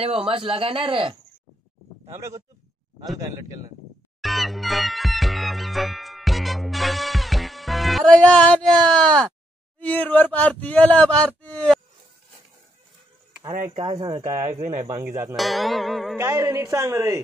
आणि भाऊ मस्त रे थांब रे गुच्चू अजून काय लटकेल ना अरे या आण्या हिरवर भारती याला भारती अरे काय सांग काय ऐकू नाही बांगी जात नाही. काय रे नीट सांग रे.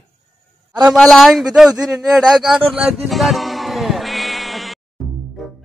अरे मला अंग बी दवती नेट गाडून लागती गाडी.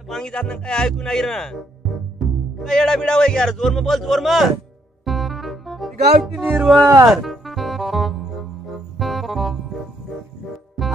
बांगी जात ना काय ऐकू नाही रे. ना काय येडा बिडा वय यार ज़ोर मग बोल ज़ोर मग गावठी निर्वर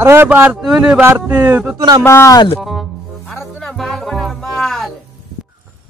अरे भारती भारती तू तुला माल अरे तुला माल बना माल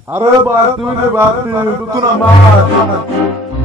अरे भारती ने भारती तू तू ना मार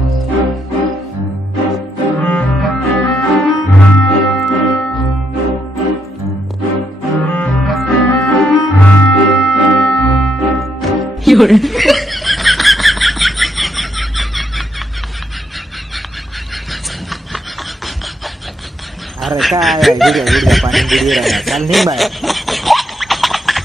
अरे काय गुडिया गुडिया पाणी गुडी राहिला चाल निघ बाय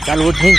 चाल उठ निघ